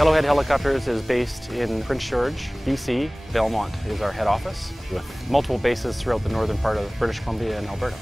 Yellowhead Helicopters is based in Prince George, BC. Valemount is our head office with multiple bases throughout the northern part of British Columbia and Alberta.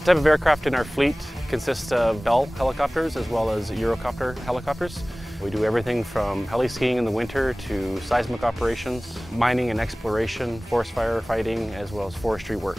The type of aircraft in our fleet consists of Bell helicopters as well as Eurocopter helicopters. We do everything from heli skiing in the winter to seismic operations, mining and exploration, forest firefighting, as well as forestry work.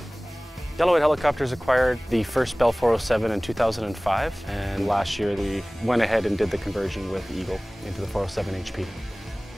Yellowhead Helicopters acquired the first Bell 407 in 2005, and last year we went ahead and did the conversion with Eagle into the 407 HP.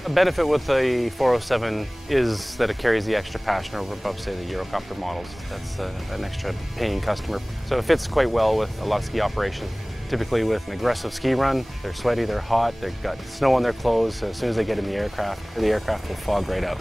A benefit with the 407 is that it carries the extra passenger over above, say, the Eurocopter models. That's uh, an extra paying customer. So it fits quite well with a lot of ski operations. Typically with an aggressive ski run, they're sweaty, they're hot, they've got snow on their clothes, so as soon as they get in the aircraft, the aircraft will fog right out.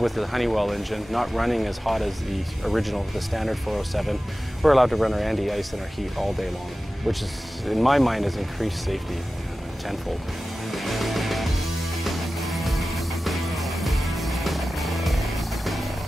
With the Honeywell engine not running as hot as the original, the standard 407, we're allowed to run our anti-ice and our heat all day long, which is, in my mind, has increased safety tenfold.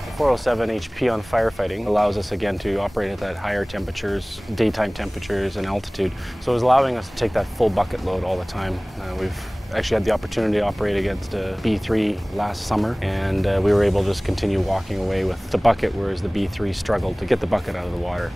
The 407 HP on firefighting allows us again to operate at that higher temperatures, daytime temperatures and altitude. So it's allowing us to take that full bucket load all the time. Uh, we've actually had the opportunity to operate against a B3 last summer and uh, we were able to just continue walking away with the bucket whereas the B3 struggled to get the bucket out of the water.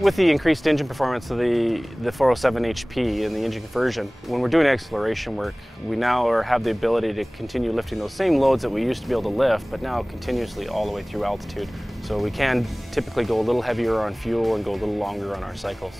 With the increased engine performance of the, the 407 HP and the engine conversion, when we're doing exploration work, we now are, have the ability to continue lifting those same loads that we used to be able to lift, but now continuously all the way through altitude. So we can typically go a little heavier on fuel and go a little longer on our cycles.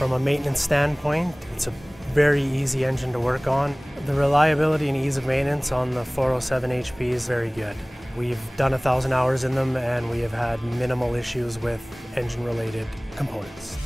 From a maintenance standpoint, it's a very easy engine to work on. The reliability and ease of maintenance on the 407 HP is very good. We've done a thousand hours in them and we have had minimal issues with engine related components.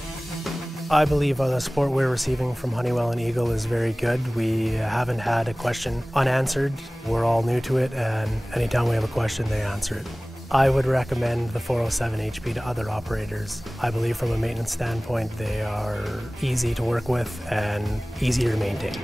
I believe the support we're receiving from Honeywell and Eagle is very good. We haven't had a question unanswered. We're all new to it and anytime we have a question they answer it. I would recommend the 407 HP to other operators. I believe from a maintenance standpoint they are easy to work with and easier to maintain.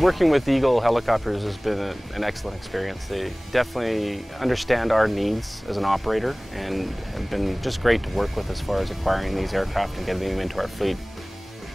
Working with Eagle Helicopters has been an excellent experience. They definitely understand our needs as an operator and have been just great to work with as far as acquiring these aircraft and getting them into our fleet.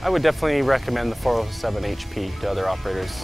I would definitely recommend the 407 HP to other operators.